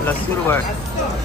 ल सुरु भयो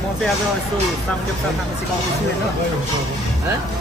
म चाहिँ आज यस्तो सामगेप्चा खान सिकाउँदैछु होइन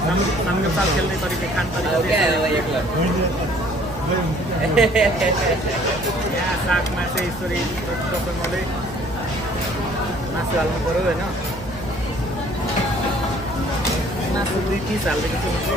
साम- सामगेप्चा खेल्ने तरिका खाने तरिका यहाँ सागमा चाहिँ यसरी प्रसङ्गले मासु हाल्नु पऱ्यो होइन मासु दुई पिस हालिदिएको छु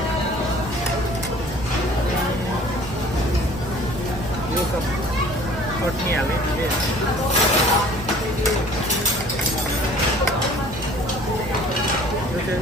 यो सब चटनी हालेँ मैले यो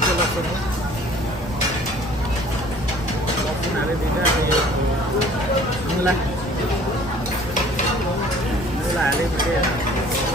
चाहिँ लसुन हो लसुन हालेँ दुइटा अनि यो मुला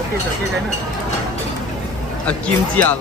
के छ के छैन किम्ची हाल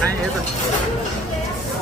खाएँ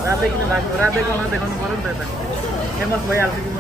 रातै किन भएको रातै गाउँमा देखाउनु पऱ्यो नि त यता फेमस भइहाल्छ कि म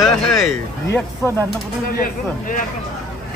ए हे रिएक्सन हान्नु पर्यो रिएक्सन